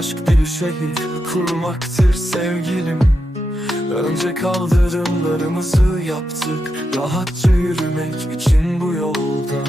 Aşk bir şehir kurmaktır sevgilim. Önce kaldırımlarımızı yaptık. Rahatça yürümek için bu yolda.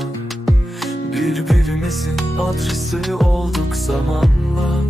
Birbirimizin adresi olduk zamanla.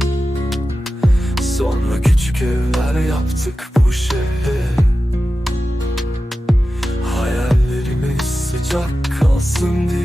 Sonra küçük evler yaptık bu şehre. Hayallerimiz sıcak kalsın diye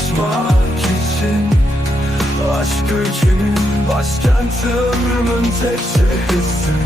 aşmak için Aşk ülkemin başkenti ömrümün tek şehrisin.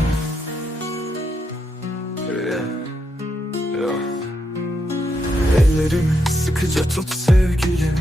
Ellerimi sıkıca tut sevgilim.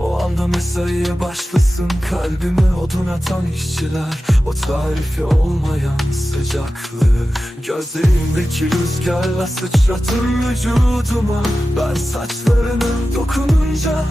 O anda mesaiye başlasın Kalbime odun atan işçiler. O tarifi olmayan sıcaklığı. Gözlerimdeki rüzgarla sıçratır vücuduma. Ben saçlarına dokununca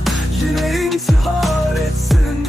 Yine intihar etsin.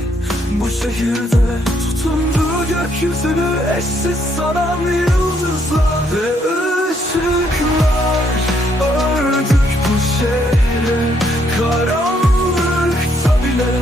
Bu şehirde tutunduğu gökyüzünü Eşsiz sanan yıldızlar Ve ışıklar. Ördük bu şehre Karanlıkta bile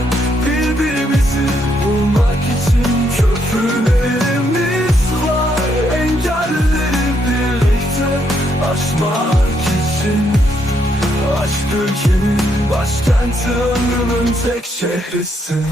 Birbirimizi bulmak için Köprülerimiz var. Engelleri birlikte aşmak için Aşk ülkenin başkenti ömrümün tek şehrisin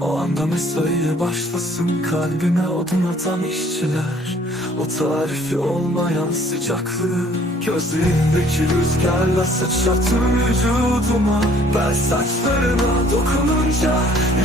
O anda mesaiye başlasın Kalbime odun atan işçiler. O tarifi olmayan sıcaklığı Gözlerindeki rüzgarla sıçratır vücuduma. Ben saçlarına dokununca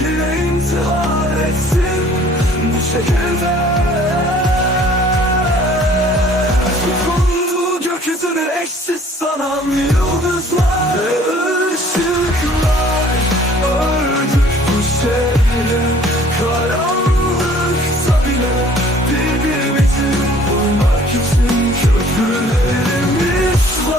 Yine intihar etsin. Bu şekilde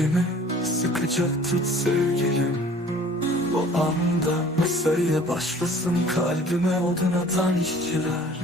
Ellerimi sıkıca tut sevgilim. O anda mesaiye başlasın kalbime odun atan işçiler.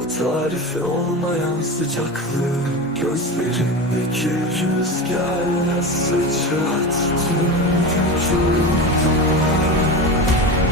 O tarifi olmayan sıcaklığı Gözlerimdeki rüzgarla sıçrattın vücuduma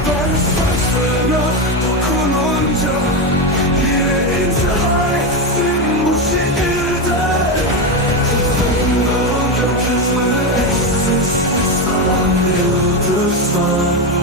Ben saçlarına dokununca Yine intihar the sun.